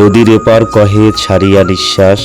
নদীর এপার কহে ছাড়িয়া নিঃশ্বাস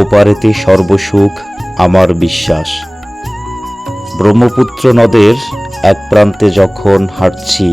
ওপারেতে সর্বসুখ আমার বিশ্বাস। ব্রহ্মপুত্র নদের এক প্রান্তে যখন হাঁটছি,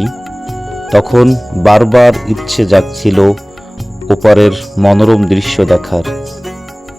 তখন বারবার ইচ্ছে যাচ্ছিল ওপারের মনোরম দৃশ্য দেখার।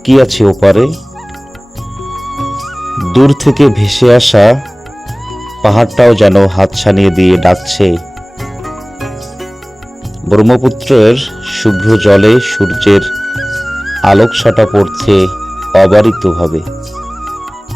কি আছে ওপারে? দূর থেকে ভেসে আসা পাহাড়টাও যেন হাত ছানিয়ে দিয়ে ডাকছে ব্রহ্মপুত্রের শুভ্র জলে সূর্যের আলোক ছটা পড়ছে অবারিতভাবে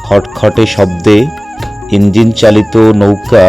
খটখটে শব্দে ইঞ্জিন চালিত নৌকা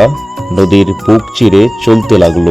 নদীর বুক চিরে চলতে লাগল।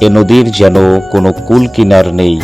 এ নদীর যেন কোনো কুল কিনার নেই।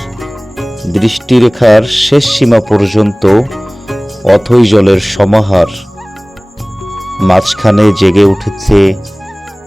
দৃষ্টিরেখার শেষ সীমা পর্যন্ত অথই জলের সমাহার। মাঝখানে জেগে উঠেছে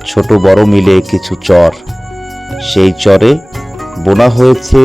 ছোট বড় মিলে কিছু চর। সেই চরে বোনা হয়েছে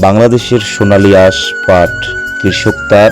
বাংলাদেশের সোনালী আঁশ পাট। কৃষক তার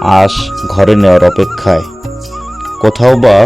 আঁশ ঘরে নেওয়ার অপেক্ষায়। কোথাও বা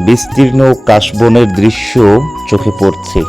বিস্তীর্ণ কাশবনের দৃশ্য চোখে পড়ছে।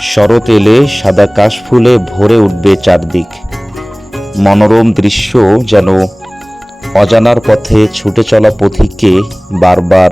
শরৎ এলে সাদা কাশফুলে ভরে উঠবে চারদিক। মনোরম দৃশ্য যেন অজানার পথে ছুটে চলা পথিককে বারবার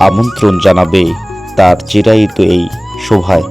আমন্ত্রণ জানাবে তার চিরায়িত এই শোভায়।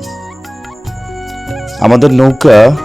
আমাদের নৌকা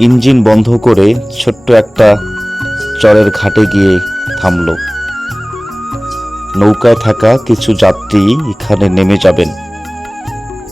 ইঞ্জিন বন্ধ করে ছোট্ট একটা চরের ঘাটে গিয়ে থামল। নৌকায় থাকা কিছু যাত্রী এখানে নেমে যাবেন।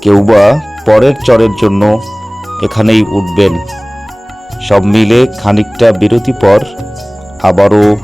কেউ বা পরের চরের জন্য এখানেই উঠবেন। সব মিলে খানিকটা বিরতি পর আবারও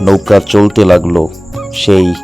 নৌকা চলতে লাগল সেই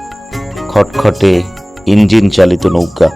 খটখটে ইঞ্জিন চালিত নৌকা।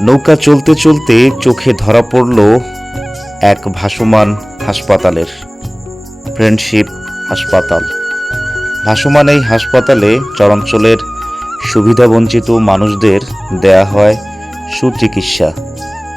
নৌকা চলতে চলতে চোখে ধরা পড়ল এক ভাসমান হাসপাতালের ফ্রেন্ডশিপ হাসপাতাল। ভাসমান এই হাসপাতালে চরাঞ্চলের সুবিধাবঞ্চিত মানুষদের দেয়া হয় সুচিকিৎসা।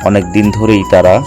অনেক দিন ধরেই তারা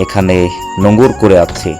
এখানে নোঙর করে আছে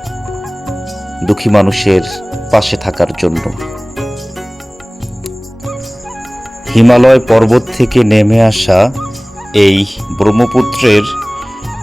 দুঃখী মানুষের পাশে থাকার জন্য। হিমালয় পর্বত থেকে নেমে আসা এই ব্রহ্মপুত্রের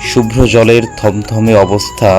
শুভ্র জলের থমথমে অবস্থা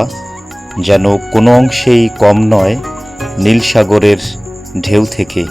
যেন কোনো অংশেই কম নয় নীল সাগরের ঢেউ থেকে।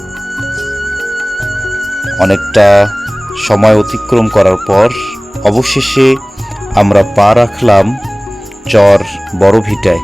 অনেকটা সময় অতিক্রম করার পর অবশেষে আমরা পা রাখলাম চর বড় ভিটায়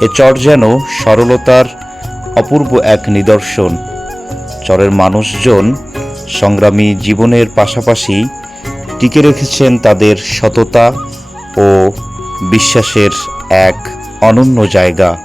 এ চর যেন সরলতার অপূর্ব এক নিদর্শন। চরের মানুষজন সংগ্রামী জীবনের পাশাপাশি টিকে রেখেছেন তাদের সততা ও বিশ্বাসের এক অনন্য জায়গা।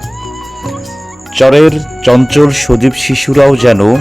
চরের চঞ্চল সজীব শিশুরাও যেন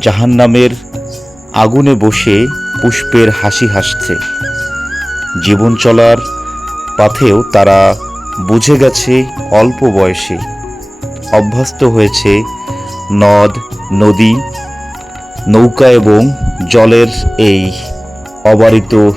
জাহান্নামের আগুনে বসে পুষ্পের হাসি হাসছে। জীবন চলার পথেও তারা বুঝে গেছে অল্প বয়সে। অভ্যস্ত হয়েছে নদ, নদী নৌকা এবং জলের এই অবারিত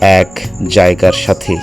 এক জায়গার সাথে।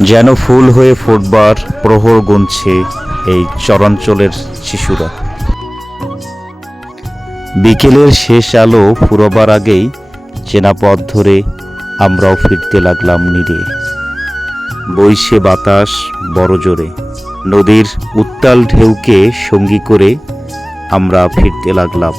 যেন ফুল হয়ে ফুটবার প্রহর গুনছে এই চরাঞ্চলের শিশুরা। বিকেলের শেষ আলো ফুরবার আগেই চেনা পথ ধরে আমরাও ফিরতে লাগলাম নিরে। বইসে বাতাস বড় জোরে। নদীর উত্তাল ঢেউকে সঙ্গী করে আমরা ফিরতে লাগলাম।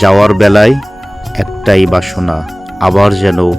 যাওয়ার বেলায় একটাই বাসনা আবার যেন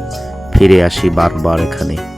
ফিরে আসি বারবার এখানে।